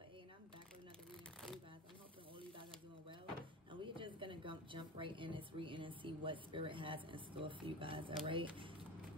and I'm back with another reading for you guys. I'm hoping all you guys are doing well. And we're just going to jump right in this reading and see what Spirit has in store for you guys, all right?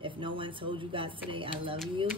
If no one told you guys today, I love you.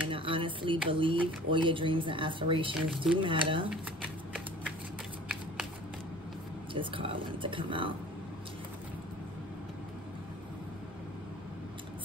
And I honestly believe all your dreams and aspirations do matter. This card wanted to come out.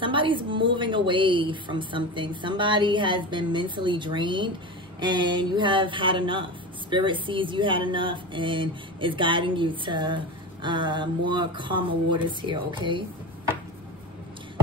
somebody's moving away from something. Somebody has been mentally drained and you have had enough. Spirit sees you had enough and is guiding you to uh, more calmer waters here, okay?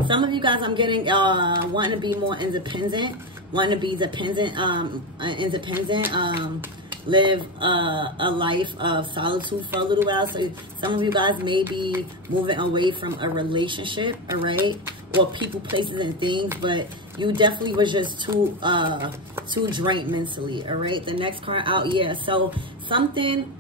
Some of you guys, I'm getting, uh, wanting to be more independent, wanting to be dependent, um, uh, independent, um, live uh, a life of solitude for a little while. So some of you guys may be moving away from a relationship, all right? Or people, places, and things, but you definitely was just too uh, too drained mentally, all right? The next card out, yeah. So something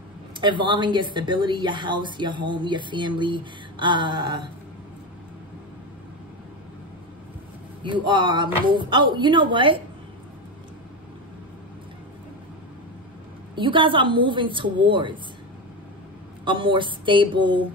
involving your stability, your house, your home, your family, uh, you are move. Oh, you know what? you guys are moving towards a more stable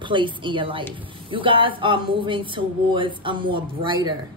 place in your life. You guys are moving towards a more brighter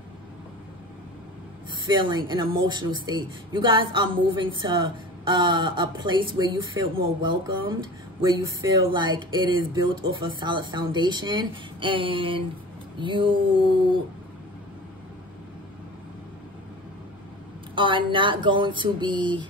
feeling an emotional state. You guys are moving to uh, a place where you feel more welcomed, where you feel like it is built off a solid foundation and you are not going to be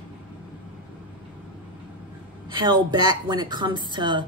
held back when it comes to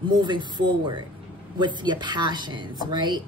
moving forward with your passions, right?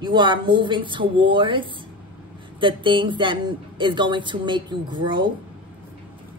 You are moving towards the things that is going to make you grow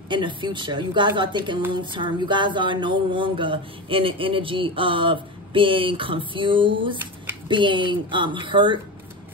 in the future. You guys are thinking long term. You guys are no longer in the energy of being confused, being um, hurt,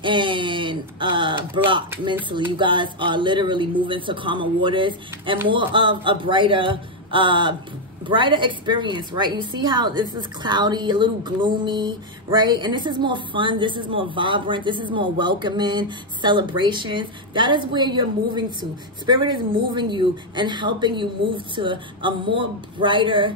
and uh, blocked mentally. You guys are literally moving to calmer waters and more of a brighter uh, brighter experience, right? You see how this is cloudy, a little gloomy, right? And this is more fun. This is more vibrant. This is more welcoming, celebrations. That is where you're moving to. Spirit is moving you and helping you move to a more brighter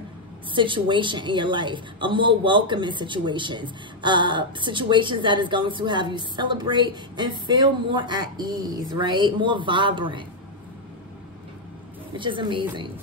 situation in your life, a more welcoming situations, uh, situations that is going to have you celebrate and feel more at ease, right? More vibrant, which is amazing.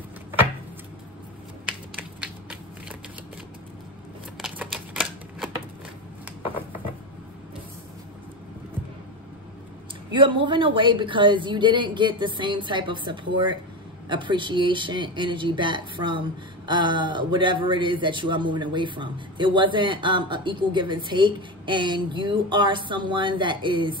You're moving away because you didn't get the same type of support, appreciation, energy back from uh, whatever it is that you are moving away from. It wasn't um, an equal give and take, and you are someone that is,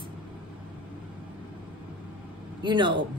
you know,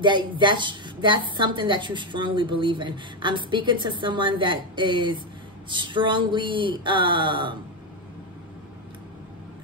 that that's that's something that you strongly believe in. I'm speaking to someone that is strongly. Um,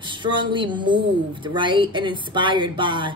strongly moved, right, and inspired by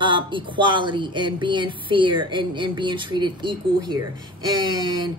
um, equality and being fair and, and being treated equal here. And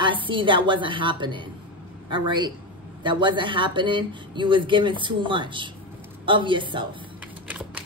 I see that wasn't happening, all right? That wasn't happening. You was giving too much of yourself.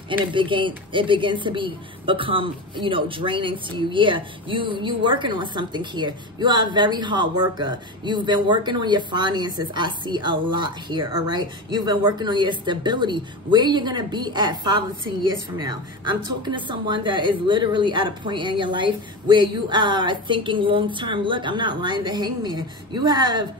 And it began, it begins to be become, you know, draining to you. Yeah, you you working on something here. You are a very hard worker. You've been working on your finances. I see a lot here, all right? You've been working on your stability. Where you're going to be at five or 10 years from now. I'm talking to someone that is literally at a point in your life where you are thinking long term. Look, I'm not lying to Hanged Man. You have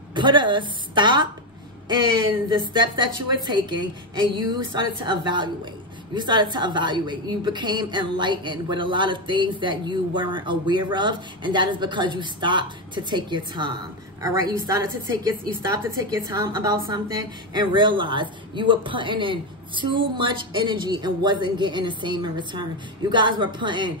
put a stop in the steps that you were taking and you started to evaluate you started to evaluate. You became enlightened with a lot of things that you weren't aware of. And that is because you stopped to take your time. All right. You started to take your, you stopped to take your time about something and realize you were putting in too much energy and wasn't getting the same in return. You guys were putting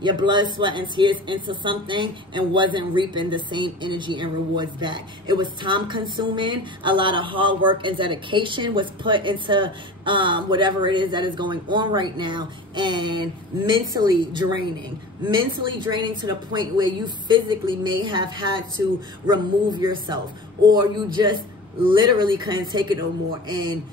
your blood, sweat, and tears into something and wasn't reaping the same energy and rewards back. It was time consuming. A lot of hard work and dedication was put into um, whatever it is that is going on right now and mentally draining. Mentally draining to the point where you physically may have had to remove yourself or you just literally couldn't take it no more and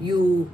you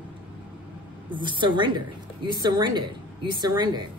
surrendered. You surrendered. You surrendered.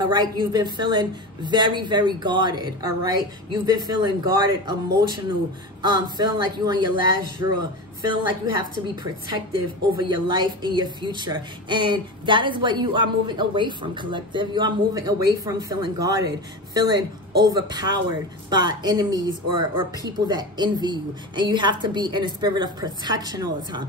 all right you've been feeling very very guarded all right? You've been feeling guarded emotional um feeling like you on your last draw feeling like you have to be protective over your life and your future. And that is what you are moving away from collective. You are moving away from feeling guarded feeling overpowered by enemies or or people that envy you. And you have to be in a spirit of protection all the time.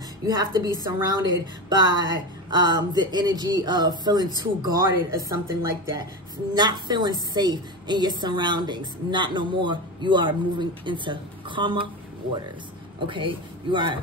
You have to be surrounded by um, the energy of feeling too guarded or something like that. Not feeling safe in your surroundings. Not no more. You are moving into calmer waters. Okay? You are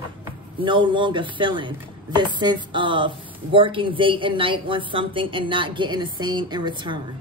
no longer feeling this sense of working day and night on something and not getting the same in return.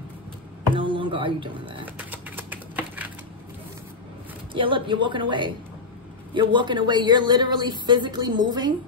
No longer are you doing that. Yeah, look, you're walking away. You're walking away. You're literally physically moving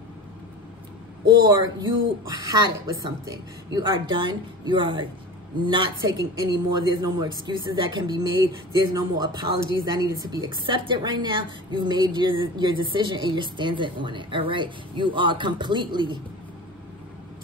or you had it with something. You are done. You are not taking any more. There's no more excuses that can be made. There's no more apologies that needed to be accepted right now. You've made your, your decision and you're standing on it, all right? You are completely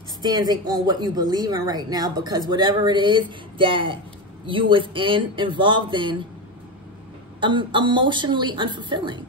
standing on what you believe in right now because whatever it is that you was in, involved in, um, emotionally unfulfilling.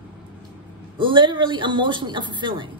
Literally emotionally unfulfilling,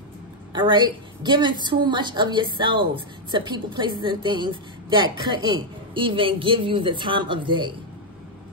all right? giving too much of yourselves to people, places, and things that couldn't even give you the time of day.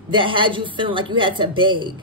That had you feeling like you had to beg.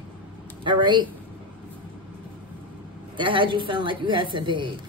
All right? That had you feeling like you had to beg.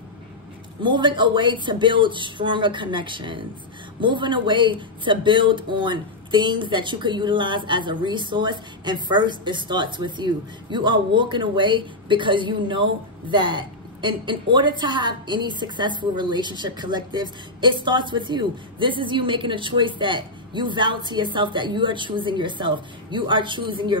Moving away to build stronger connections. Moving away to build on things that you could utilize as a resource. And first, it starts with you. You are walking away because you know that in, in order to have any successful relationship collectives, it starts with you. This is you making a choice that you vow to yourself that you are choosing yourself. You are choosing your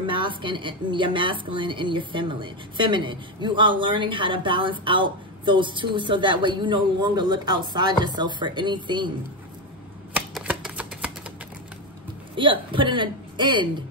masculine, your masculine and your feminine. Feminine. You are learning how to balance out those two so that way you no longer look outside yourself for anything yeah, putting an end,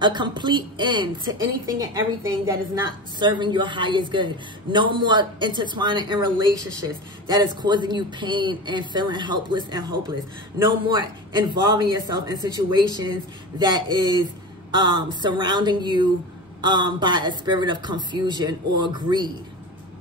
a complete end to anything and everything that is not serving your highest good. No more intertwining in relationships that is causing you pain and feeling helpless and hopeless. No more involving yourself in situations that is um, surrounding you um, by a spirit of confusion or greed.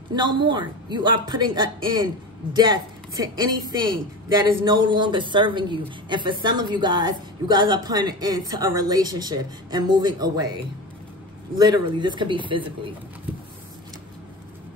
No more. You are putting an end, death, to anything that is no longer serving you. And for some of you guys, you guys are putting an end to a relationship and moving away. Literally, this could be physically.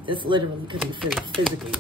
This literally could be physically.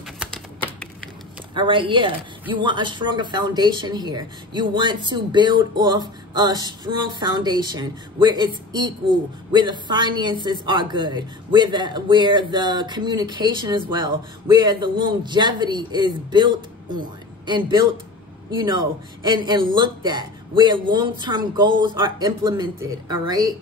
All right, yeah. You want a stronger foundation here. You want to build off a strong foundation where it's equal, where the finances are good, where the where the communication is well, where the longevity is built on and built, you know, and and looked at, where long-term goals are implemented, all right?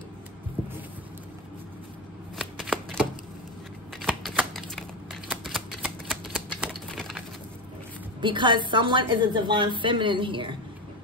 Because someone is a divine feminine here.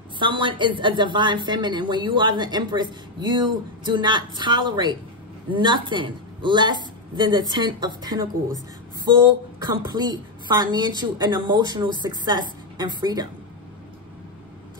Someone is a divine feminine. When you are the empress, you do not tolerate nothing less than the Ten of Pentacles. Full, complete financial and emotional success and freedom.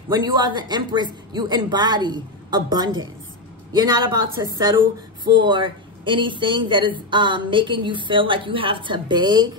When you are the empress, you embody abundance. You're not about to settle for anything that is um, making you feel like you have to beg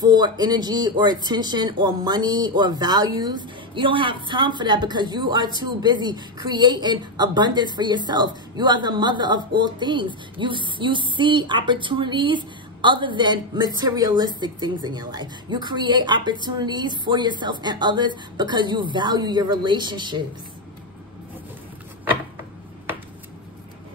for energy or attention or money or values. You don't have time for that because you are too busy creating abundance for yourself. You are the mother of all things. You, you see opportunities other than materialistic things in your life. You create opportunities for yourself and others because you value your relationships.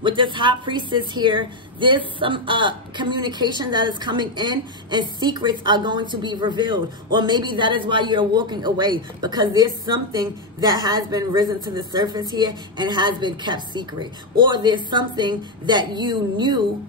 With this high priestess here, there's some uh, communication that is coming in and secrets are going to be revealed. Or maybe that is why you're walking away because there's something that has been risen to the surface here and has been kept secret. Or there's something that you knew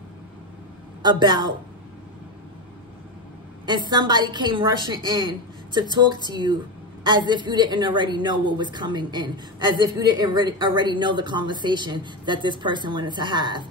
about and somebody came rushing in to talk to you as if you didn't already know what was coming in, as if you didn't already know the conversation that this person wanted to have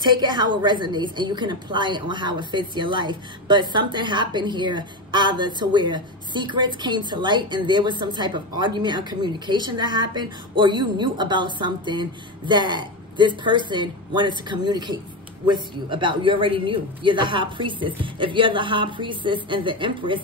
take it how it resonates and you can apply it on how it fits your life. But something happened here either to where secrets came to light and there was some type of argument or communication that happened or you knew about something that this person wanted to communicate with you about. You already knew. You're the high priestess. If you're the high priestess and the empress,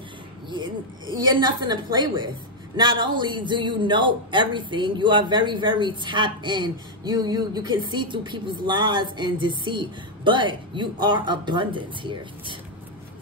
you're nothing to play with not only do you know everything, you are very, very tapped in. You you you can see through people's lies and deceit, but you are abundance here.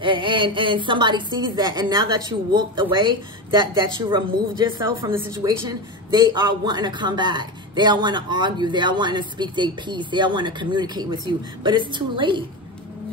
And and somebody sees that, and now that you walked away, that that you removed yourself from the situation, they are wanting to come back. They are wanting to argue. They are wanting to speak their piece. They are wanting to communicate with you, but it's too late.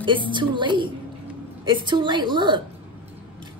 It's too late. It's too late. Look,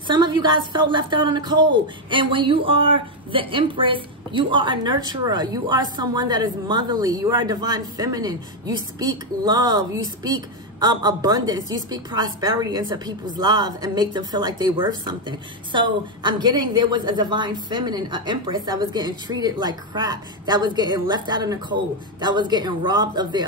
some of you guys felt left out in the cold. And when you are the empress, you are a nurturer. You are someone that is motherly. You are a divine feminine. You speak love. You speak um, abundance. You speak prosperity into people's lives and make them feel like they worth something. So I'm getting there was a divine feminine, an empress that was getting treated like crap, that was getting left out in the cold, that was getting robbed of their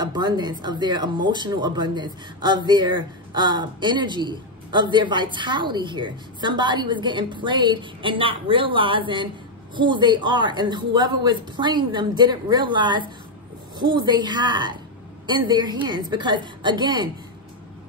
abundance, of their emotional abundance, of their uh, energy, of their vitality here. Somebody was getting played and not realizing who they are. And whoever was playing them didn't realize who they had in their hands. Because again,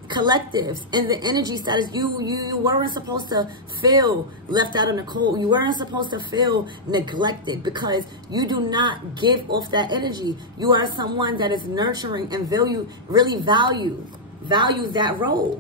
collectives and the energy status you you you weren't supposed to feel left out in the cold you weren't supposed to feel neglected because you do not give off that energy you are someone that is nurturing and value really value value that role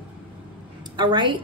all right?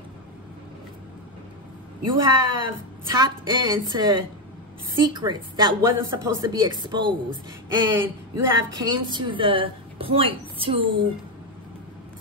You have tapped into secrets that wasn't supposed to be exposed. And you have came to the point to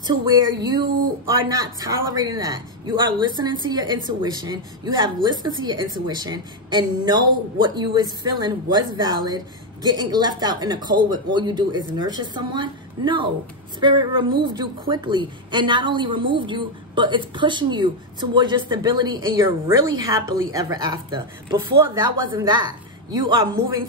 to where you are not tolerating that. You are listening to your intuition. You have listened to your intuition and know what you was feeling was valid. Getting left out in the cold when all you do is nurture someone. No, spirit removed you quickly and not only removed you, but it's pushing you towards your stability and you're really happily ever after. Before that wasn't that. You are moving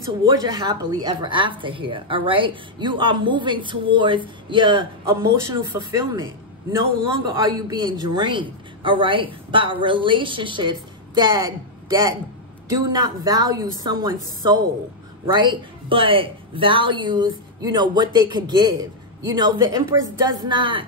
towards your happily ever after here, all right? You are moving towards your emotional fulfillment. No longer are you being drained, all right, by relationships that that do not value someone's soul, right? But values, you know, what they could give. You know, the Empress does not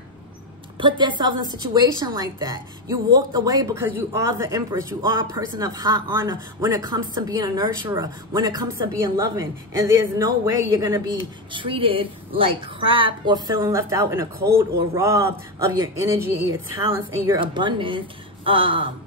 put themselves in a situation like that. You walked away because you are the empress. You are a person of high honor when it comes to being a nurturer, when it comes to being loving. And there's no way you're going to be treated like crap or feeling left out in a cold or robbed of your energy and your talents and your abundance. Um,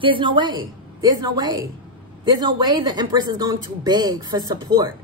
there's no way. There's no way. There's no way the empress is going to beg for support.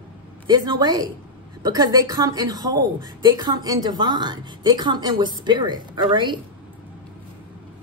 There's no way because they come in whole. They come in divine. They come in with spirit, all right?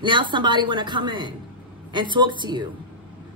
Now somebody want to come in and talk to you.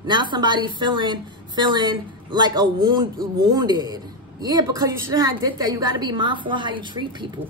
Now somebody feeling feeling like a wound wounded. Yeah, because you shouldn't have did that. You got to be mindful of how you treat people.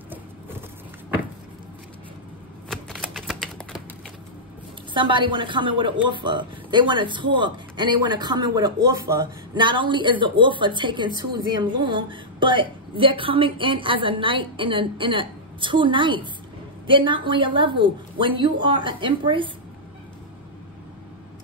Somebody want to come in with an offer. They want to talk and they want to come in with an offer. Not only is the offer taking too damn long, but they're coming in as a knight in a in a two knights. They're not on your level. When you are an empress,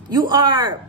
you are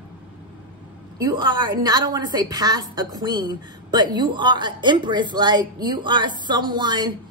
you are not I don't want to say past a queen, but you are an empress. Like you are someone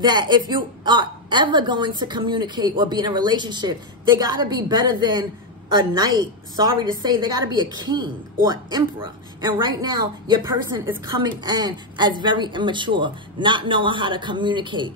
that if you are ever going to communicate or be in a relationship, they got to be better than a knight. Sorry to say, they got to be a king or an emperor. And right now, your person is coming in as very immature, not knowing how to communicate,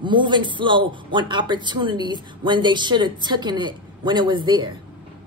moving slow on opportunities when they should have taken it when it was there.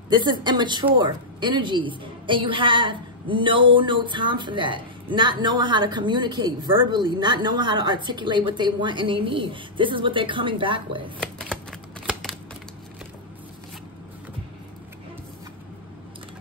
This is immature energies, and you have no, no time for that not knowing how to communicate verbally, not knowing how to articulate what they want and they need. This is what they're coming back with.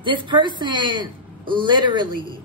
This person literally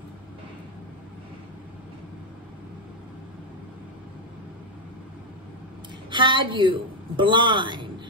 had you blind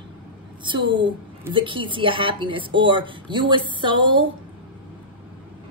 to the key to your happiness or you were so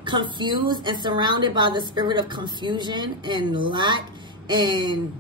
confused and surrounded by the spirit of confusion and lack and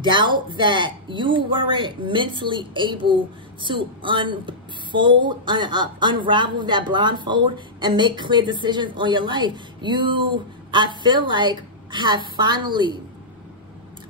doubt that you weren't mentally able to unfold, un, uh, unravel that blindfold and make clear decisions on your life. You, I feel like, have finally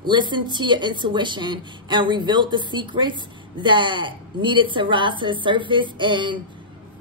listened to your intuition and revealed the secrets that needed to rise to the surface and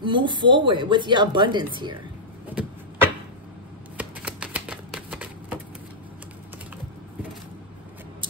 move forward with your abundance here.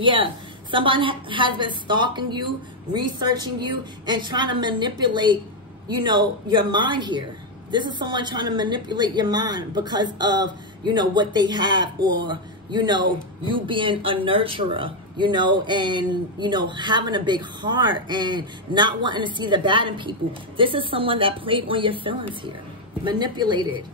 Yeah, someone ha has been stalking you, researching you, and trying to manipulate, you know, your mind here. This is someone trying to manipulate your mind because of, you know, what they have or, you know, you being a nurturer, you know, and, you know, having a big heart and not wanting to see the bad in people. This is someone that played on your feelings here, manipulated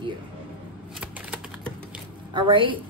you. All right?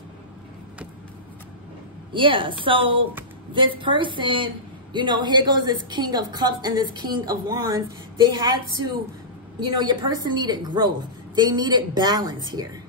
Yeah, so this person, you know, here goes this king of cups and this king of wands. They had to, you know, your person needed growth. They needed balance here.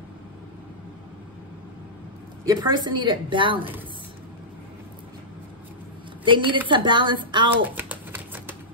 Your person needed balance. They needed to balance out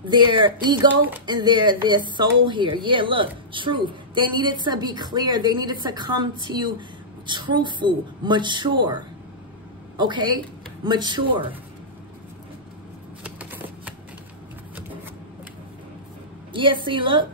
their ego and their their soul here. Yeah, look, truth. They needed to be clear. They needed to come to you truthful, mature. Okay? Mature. Yeah, see, look.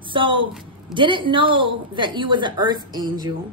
So, didn't know that you was an earth angel.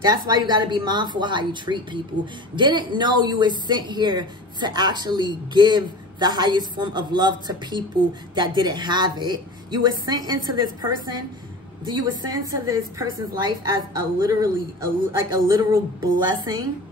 That's why you got to be mindful of how you treat people. Didn't know you was sent here to actually give the highest form of love to people that didn't have it. You were sent into this person. You were sent into this person's life as a literally, a, like a literal blessing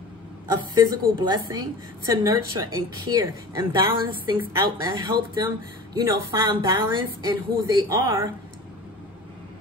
a physical blessing to nurture and care and balance things out and help them, you know, find balance in who they are.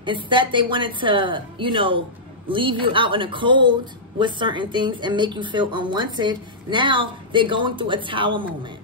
Instead, they wanted to, you know, leave you out in the cold with certain things and make you feel unwanted. Now they're going through a tower moment.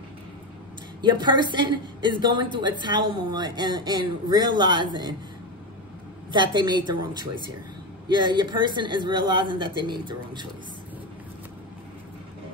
Your person is going through a tower moment and, and realizing that they made the wrong choice here. Yeah, your person is realizing that they made the wrong choice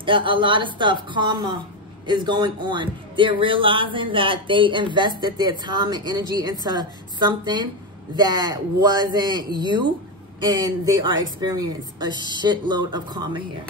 a lot of stuff, karma is going on. They're realizing that they invested their time and energy into something that wasn't you and they are experiencing a shitload of karma here.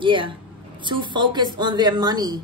Yeah. Too focused on their money.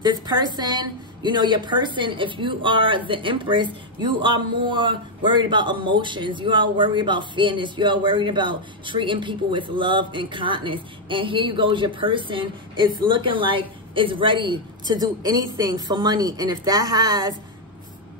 This person you know, your person, if you are the empress, you are more worried about emotions. You are worried about fairness. You are worried about treating people with love and kindness. And here you go, your person is looking like it's ready to do anything for money. And if that has,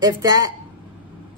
if that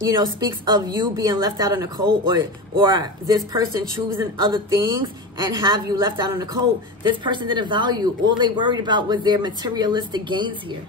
you know, speaks of you being left out in the cold or or this person choosing other things and have you left out in the cold, this person didn't value. All they worried about was their materialistic gains here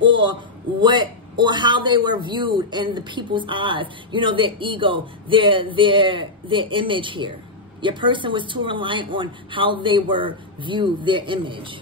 or what or how they were viewed in the people's eyes. You know their ego their their their image here. Your person was too reliant on how they were viewed their image.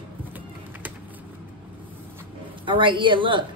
All right yeah look.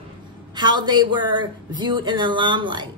How they were viewed in the limelight.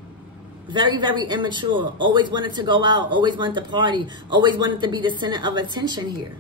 Very very immature. Always wanted to go out. Always wanted to party. Always wanted to be the center of attention here.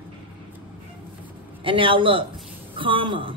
And now look. Karma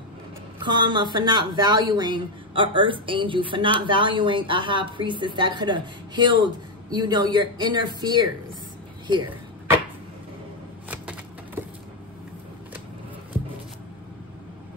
karma for not valuing a earth angel, for not valuing a high priestess that could have healed, you know, your inner fears here.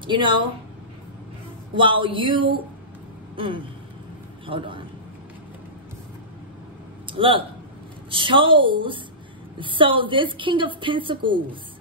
You know, while you, mm, hold on. Look, chose, so this King of Pentacles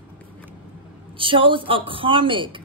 chose a karmic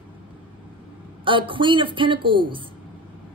a queen of pentacles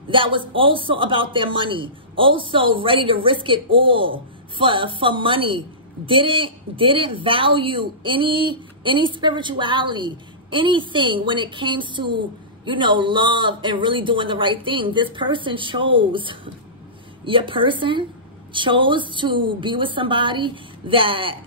that was also about their money, also ready to risk it all for for money, didn't didn't value any any spirituality, anything when it came to you know love and really doing the right thing. This person chose your person chose to be with somebody that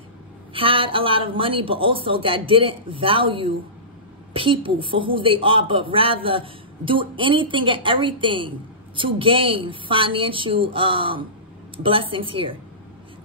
had a lot of money but also that didn't value people for who they are, but rather do anything and everything to gain financial um, blessings here.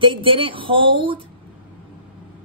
They didn't hold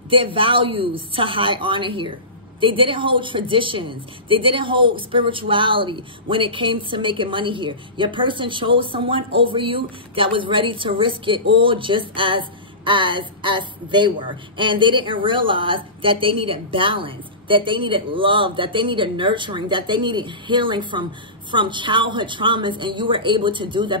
their values to high honor here. They didn't hold traditions. They didn't hold spirituality when it came to making money here. Your person chose someone over you that was ready to risk it all just as as as they were. And they didn't realize that they needed balance, that they needed love, that they needed nurturing, that they needed healing from from childhood traumas and you were able to do that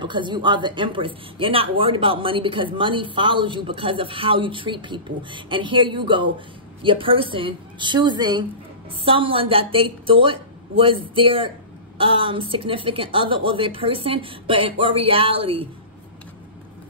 because you are the empress. You're not worried about money because money follows you because of how you treat people. And here you go your person choosing someone that they thought was their um, significant other or their person, but in or reality,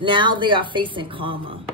now they are facing karma.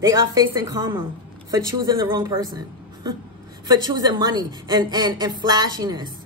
They are facing karma for choosing the wrong person, for choosing money and, and, and flashiness.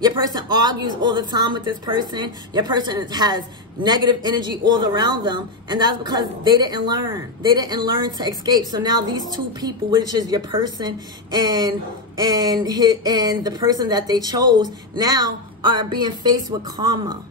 Your person argues all the time with this person. Your person has negative energy all around them. And that's because they didn't learn. They didn't learn to escape. So now these two people, which is your person and and hit and the person that they chose, now are being faced with karma.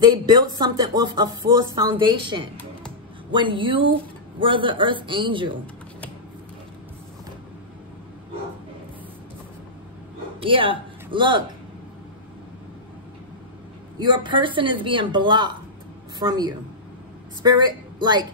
They built something off a false foundation. When you were the earth angel, yeah, Look, your person is being blocked from you. Spirit, like,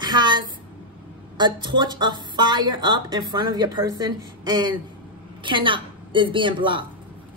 has a torch of fire up in front of your person and cannot, is being blocked.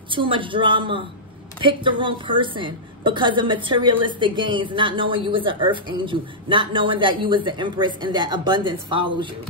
Too much drama. Pick the wrong person because of materialistic gains, not knowing you as an earth angel, not knowing that you as the empress and that abundance follows you.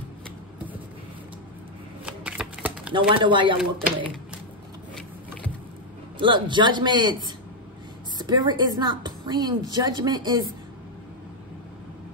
No wonder why y'all walked away. Look, judgment. Spirit is not playing. Judgment is,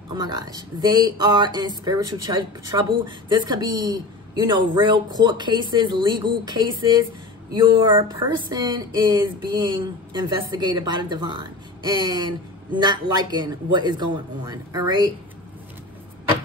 oh my gosh. They are in spiritual trouble. This could be, you know, real court cases, legal cases. Your person is being investigated by the divine and not liking what is going on. All right.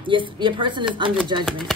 Yes, your person is under judgment.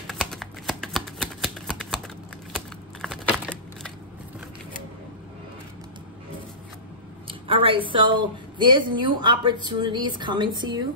All right, so there's new opportunities coming to you,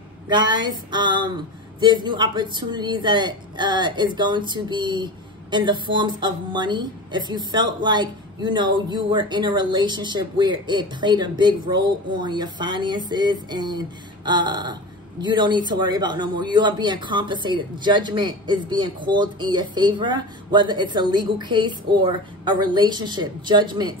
guys. Um, there's new opportunities that uh, is going to be in the forms of money. If you felt like, you know, you were in a relationship where it played a big role on your finances and uh, you don't need to worry about no more. You are being compensated. Judgment is being called in your favor, whether it's a legal case or a relationship. Judgment,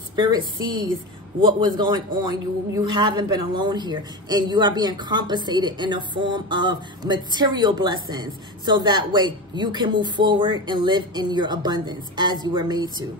spirit sees what was going on. You you haven't been alone here. And you are being compensated in the form of material blessings. So that way you can move forward and live in your abundance as you were made to.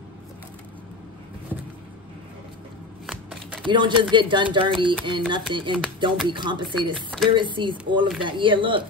You don't just get done dirty and nothing and don't be compensated. Spirit sees all of that. Yeah, look.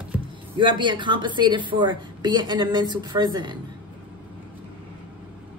You are being compensated for being in a mental prison.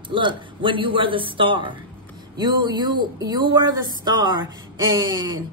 Look, when you were the star you you you were the star and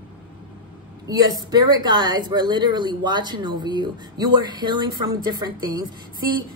your spirit guides were literally watching over you. You were healing from different things. See,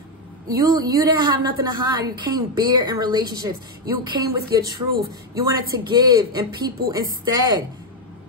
you you didn't have nothing to hide. You came bare in relationships. You came with your truth. You wanted to give and people instead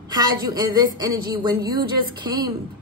had you in this energy when you just came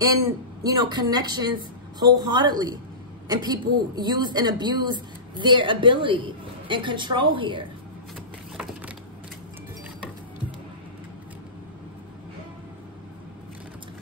in, you know, connections wholeheartedly. And people use and abuse their ability and control here.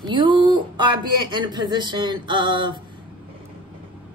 You are being in a position of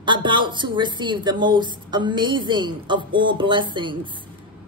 about to receive the most amazing of all blessings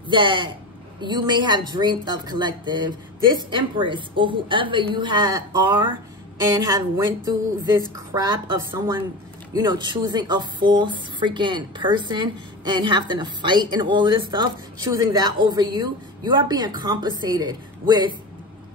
that you may have dreamed of collective. This empress or whoever you have are and have went through this crap of someone you know choosing a false freaking person and having to fight and all of this stuff choosing that over you you are being compensated with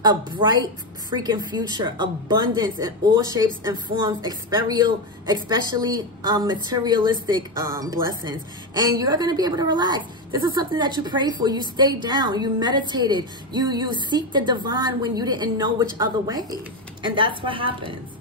a bright freaking future, abundance in all shapes and forms, especially um, materialistic um, blessings. And you're going to be able to relax. This is something that you pray for. You stay down. You meditated. You, you seek the divine when you didn't know which other way. And that's what happens.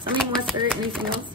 Somebody more spirit, anything else?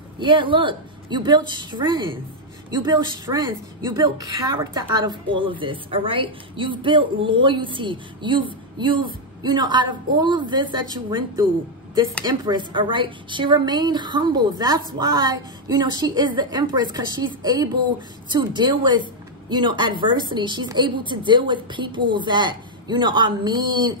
Yeah, look, you built strength. You build strength. You build character out of all of this, all right? You've built loyalty. You've, you've, you know, out of all of this that you went through, this empress, all right? She remained humble. That's why, you know, she is the empress because she's able to deal with, you know, adversity. She's able to deal with people that, you know, are mean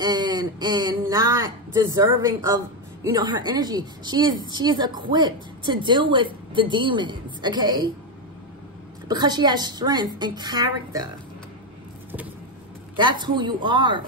and and not deserving of, you know, her energy. She is she is equipped to deal with the demons, okay? Because she has strength and character. That's who you are.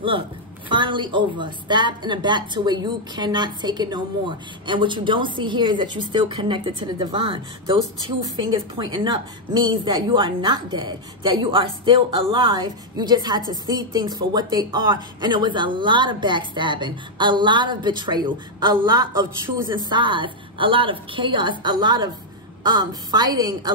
Look, finally over. Stab in the back to where you cannot take it no more. And what you don't see here is that you're still connected to the divine. Those two fingers pointing up means that you are not dead, that you are still alive. You just had to see things for what they are. And it was a lot of backstabbing, a lot of betrayal, a lot of choosing sides, a lot of chaos, a lot of um, fighting, a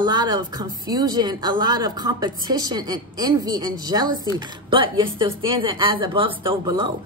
lot of confusion, a lot of competition and envy and jealousy, but you're still standing as above, stove below.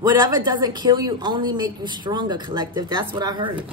Whatever doesn't kill you only make you stronger, collective. That's what I heard.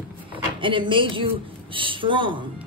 And it made you strong.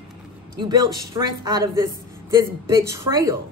You built strength out of this, this betrayal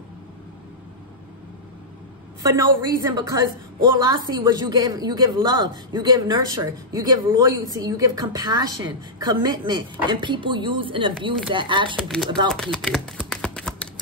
for no reason because all I see was you give you give love, you give nurture, you give loyalty, you give compassion, commitment, and people use and abuse that attribute about people,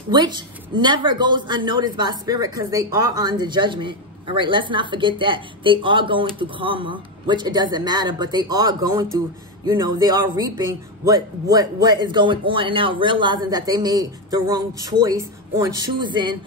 which never goes unnoticed by spirit because they are on the judgment. All right, let's not forget that they are going through karma, which it doesn't matter, but they are going through you know they are reaping what what what is going on and now realizing that they made the wrong choice on choosing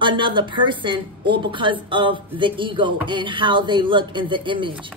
another person or because of the ego and how they look in the image.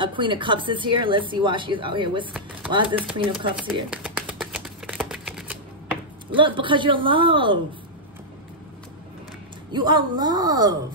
A Queen of Cups is here. Let's see why she's out here. What's, why is this Queen of Cups here? Look, because you're love. You are love.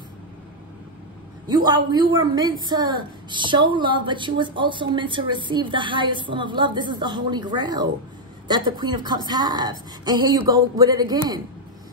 You are you were meant to show love, but you was also meant to receive the highest form of love. This is the holy grail that the Queen of Cups has. And here you go with it again.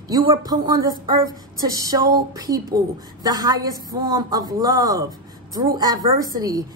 You were put on this earth to show people the highest form of love through adversity.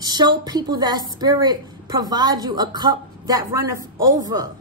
Show people that spirit provides you a cup that runneth over.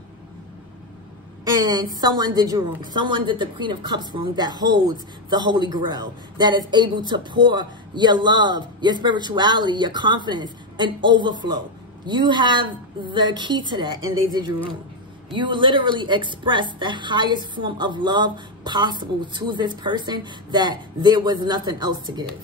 And someone did you wrong. Someone did the Queen of Cups wrong that holds the Holy Grail. That is able to pour your love, your spirituality, your confidence, and overflow. You have the key to that and they did you wrong. You literally express the highest form of love possible to this person that there was nothing else to give.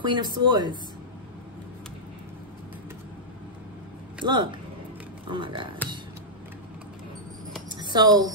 Queen of Swords. Look. Oh my gosh. So,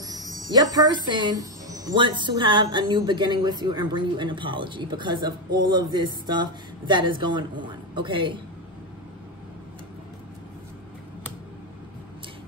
your person wants to have a new beginning with you and bring you an apology because of all of this stuff that is going on, okay?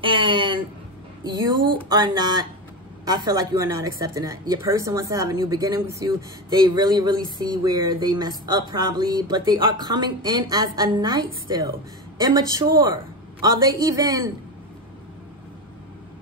And you are not, I feel like you are not accepting that. Your person wants to have a new beginning with you. They really, really see where they messed up probably, but they are coming in as a knight still. Immature. Are they even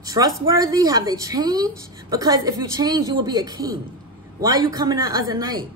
trustworthy? Have they changed? Because if you change, you will be a king. Why are you coming out as a knight?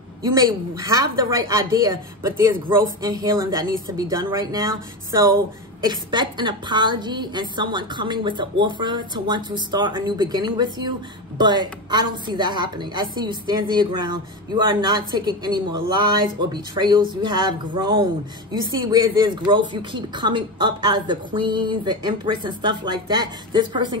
You may have the right idea, but there's growth and healing that needs to be done right now. So expect an apology and someone coming with an offer to want to start a new beginning with you but i don't see that happening. I see you standing your ground. You are not taking any more lies or betrayals. You have grown. You see where there's growth. You keep coming up as the queen the empress and stuff like that. This person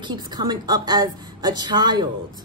keeps coming up as a child.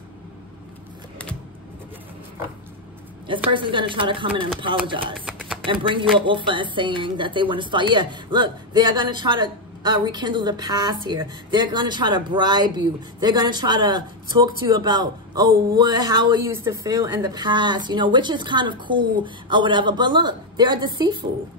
This person's going to try to come in and apologize and bring you an offer and saying that they want to start. Yeah, look, they are going to try to uh, rekindle the past here. They're going to try to bribe you. They're going to try to talk to you about, oh, what, how we used to feel in the past, you know, which is kind of cool or whatever. But look, they are deceitful.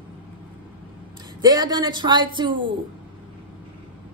They are going to try to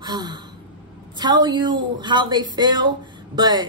tell you how they feel, but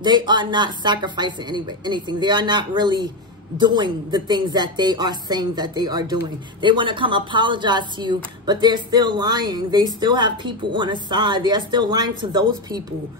they are not sacrificing any, anything. They are not really doing the things that they are saying that they are doing. They want to come apologize to you, but they're still lying. They still have people on the side. They are still lying to those people.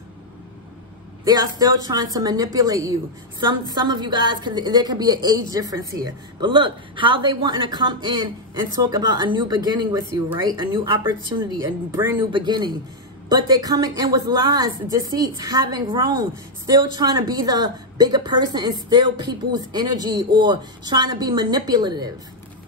They are still trying to manipulate you. Some some of you guys, can, there could be an age difference here. But look, how they wanting to come in and talk about a new beginning with you, right? A new opportunity, a brand new beginning. But they're coming in with lies, deceits, having grown, still trying to be the bigger person and steal people's energy or trying to be manipulative.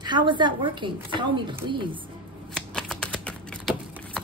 How is that working? Tell me, please.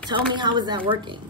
Tell me how is that working?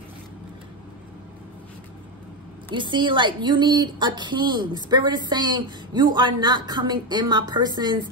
You see, like you need a king. Spirit is saying you are not coming in my person's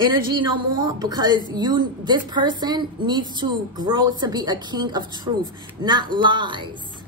energy no more because you this person needs to grow to be a king of truth not lies.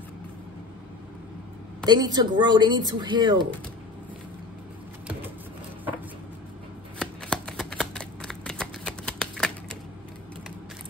They need to grow they need to heal.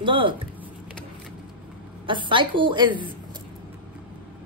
Look a cycle is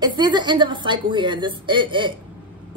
it's near the end of a cycle here this it, it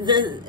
the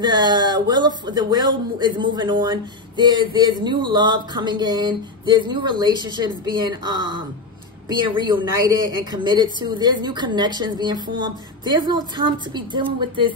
the will of the will is moving on. There's there's new love coming in. There's new relationships being um being reunited and committed to. There's new connections being formed. There's no time to be dealing with this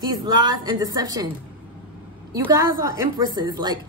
these lies and deception. You guys are empresses. Like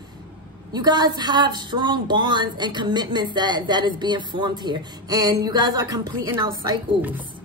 you guys have strong bonds and commitments that that is being formed here, and you guys are completing out cycles.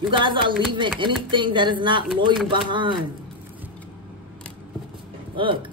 You guys are leaving anything that is not loyal behind. Look.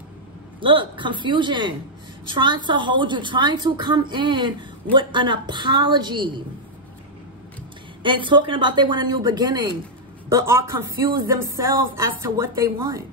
Look, confusion. Trying to hold you, trying to come in with an apology. And talking about they want a new beginning, but are confused themselves as to what they want.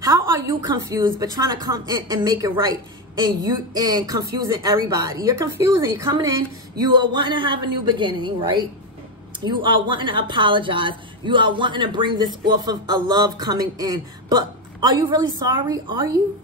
How are you confused, but trying to come in and make it right? and you and confusing everybody. You're confusing. You're coming in. You are wanting to have a new beginning, right? You are wanting to apologize. You are wanting to bring this off of a love coming in. But are you really sorry? Are you?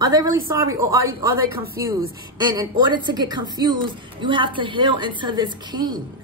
Are they really sorry or are, you, are they confused? And in order to get confused, you have to heal into this king.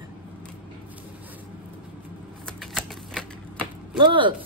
Look,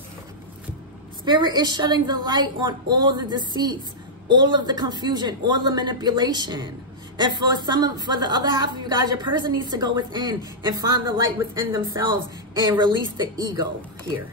Spirit is shutting the light on all the deceits, all of the confusion, all the manipulation. And for some of, for the other half of you guys, your person needs to go within and find the light within themselves and release the ego here.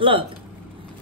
Look,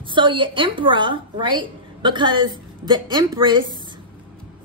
so your emperor, right? Because the empress,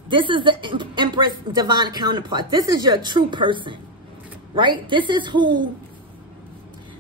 this is the empress divine counterpart. This is your true person right? This is who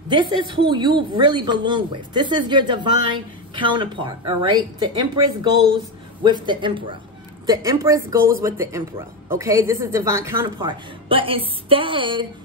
this is who you really belong with. This is your divine counterpart, all right? The empress goes with the emperor. The empress goes with the emperor, okay? This is divine counterpart. But instead,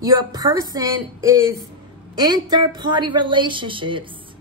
your person is in third-party relationships,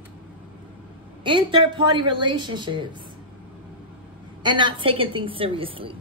in third-party relationships, and not taking things seriously.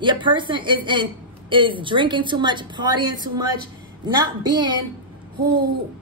Your person is in is drinking too much, partying too much, not being who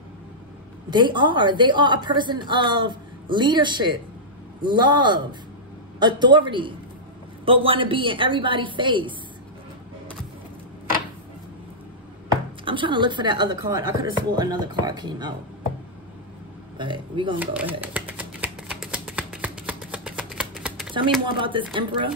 they are. They are a person of leadership, love, authority, but want to be in everybody's face. I'm trying to look for that other card. I could have swore another card came out. But we're going to go ahead. Tell me more about this Emperor.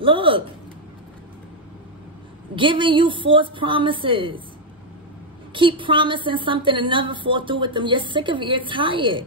Look. Giving you false promises. Keep promising something and never fall through with them. You're sick of it. You're tired.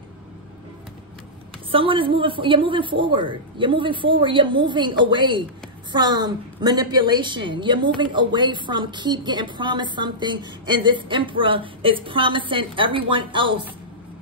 Someone is moving. You're moving forward. You're moving forward. You're moving away from manipulation. You're moving away from keep getting promised something and this emperor is promising everyone else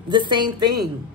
the same thing.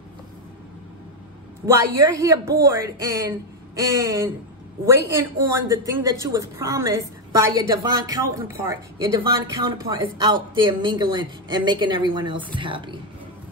While you're here bored and and waiting on the thing that you was promised by your divine counterpart. Your divine counterpart is out there mingling and making everyone else happy.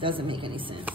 Doesn't make any sense.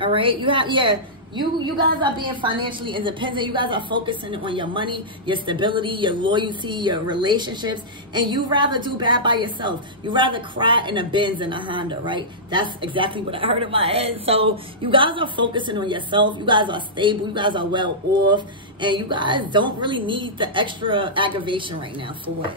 All right, you have yeah. You you guys are being financially independent. You guys are focusing on your money your stability your loyalty your relationships. And you rather do bad by yourself. You rather cry in a benz and a honda right? That's exactly what i heard in my head. So you guys are focusing on yourself. You guys are stable. You guys are well off. And you guys don't really need the extra aggravation right now for what?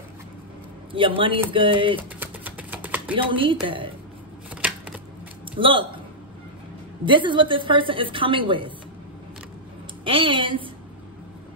Your money's good. You don't need that. Look this is what this person is coming with. And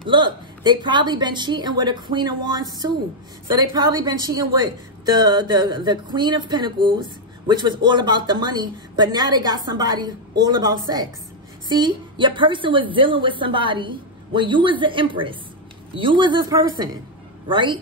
look, they probably been cheating with a queen of wands too. So they probably been cheating with the, the, the queen of pentacles, which was all about the money. But now they got somebody all about sex. See, your person was dealing with somebody when you was the empress. You was this person, right?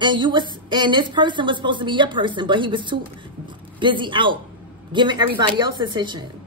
And you was, and this person was supposed to be your person, but he was too busy out giving everybody else attention.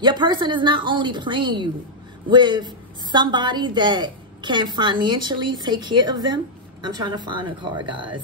Your person is not only playing you with somebody that can financially take care of them. I'm trying to find a card, guys.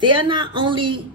They are not only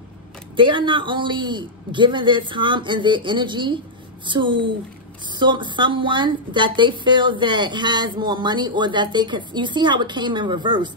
they are not only giving their time and their energy to some someone that they feel that has more money or that they could you see how it came in reverse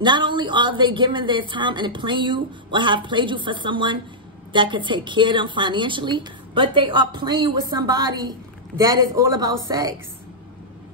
not only are they giving their time and playing you or have played you for someone that could take care of them financially but they are playing with somebody that is all about sex.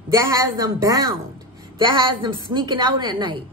That has them bound. That has them sneaking out at night.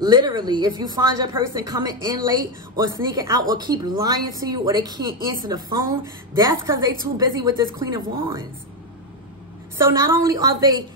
Literally, if you find your person coming in late or sneaking out or keep lying to you or they can't answer the phone, that's because they too busy with this Queen of Wands. So not only are they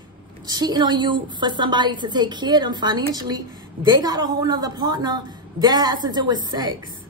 cheating on you for somebody to take care of them financially, they got a whole nother partner that has to do with sex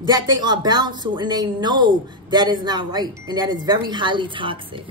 that they are bound to and they know that is not right and that is very highly toxic.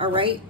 All right?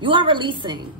You are releasing.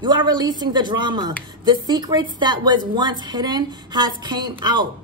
You are releasing the drama. The secrets that was once hidden has came out.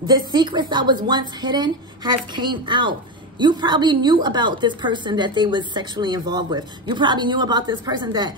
The secrets that was once hidden has came out. You probably knew about this person that they was sexually involved with. You probably knew about this person that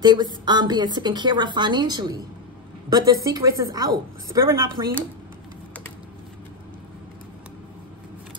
they was um, being taken care of financially. But the secrets is out. Spirit not playing.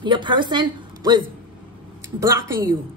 Your person was blocking you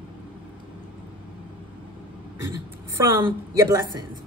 from your blessings.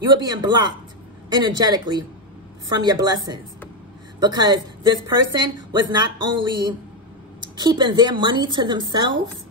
You were being blocked energetically from your blessings because this person was not only keeping their money to themselves,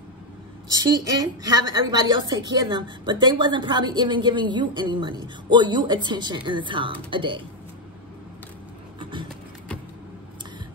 cheating, having everybody else take care of them, but they wasn't probably even giving you any money or you attention in the time a day.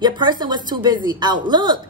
Your person was too busy out. Look.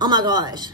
Oh my gosh.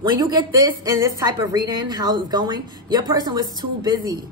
When you get this and this type of reading, how it's going, your person was too busy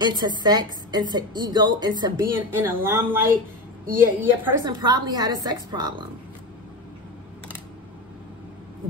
into sex, into ego, into being in a limelight. Your, your person probably had a sex problem.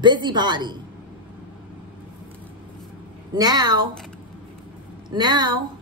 Busybody. Now, now,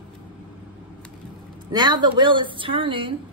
now the wheel is turning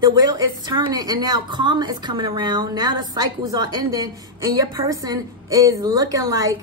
the wheel is turning and now karma is coming around. Now the cycles are ending and your person is looking like,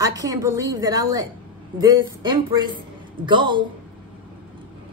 I can't believe that I let this empress go.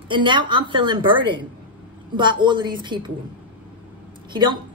And now I'm feeling burdened by all of these people. He don't,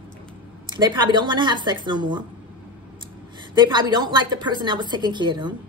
they probably don't want to have sex no more. They probably don't like the person that was taking care of them.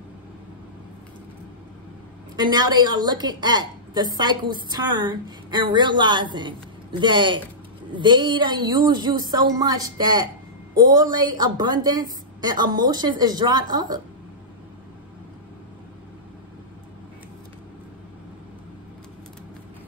And now they are looking at the cycles turn and realizing that they done use you so much that all a abundance and emotions is dried up.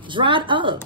Dried up.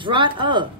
Dried up.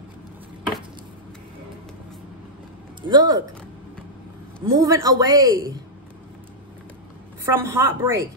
Look, moving away from heartbreak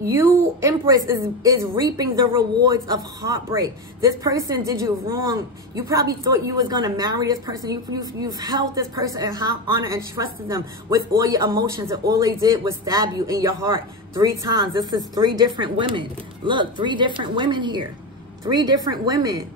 you empress is is reaping the rewards of heartbreak. This person did you wrong. You probably thought you was gonna marry this person. You, you've, you've held this person in honor and trusted them with all your emotions and all they did was stab you in your heart three times. This is three different women. Look three different women here. Three different women.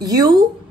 You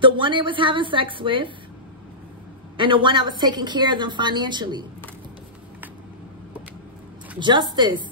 the one they was having sex with and the one i was taking care of them financially justice.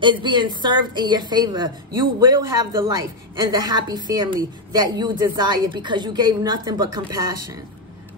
is being served in your favor. You will have the life and the happy family that you desire because you gave nothing but compassion.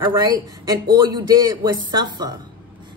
All right? And all you did was suffer.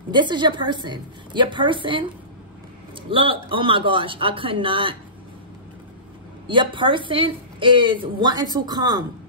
This is your person. Your person, look, oh my gosh, I could not. Your person is wanting to come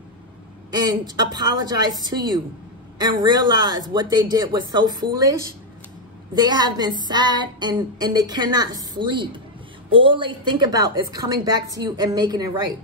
and apologize to you and realize what they did was so foolish. They have been sad and, and they cannot sleep. All they think about is coming back to you and making it right.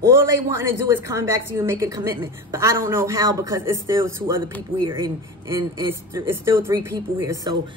All they want to do is come back to you and make a commitment. But I don't know how because it's still two other people here and, and it's, it's still three people here. So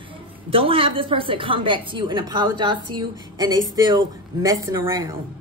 don't have this person come back to you and apologize to you and they still messing around.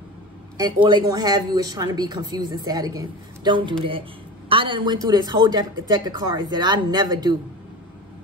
And all they going to have you is trying to be confused and sad again. Don't do that. I done went through this whole deck, deck of cards that I never do.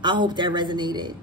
I hope that resonated.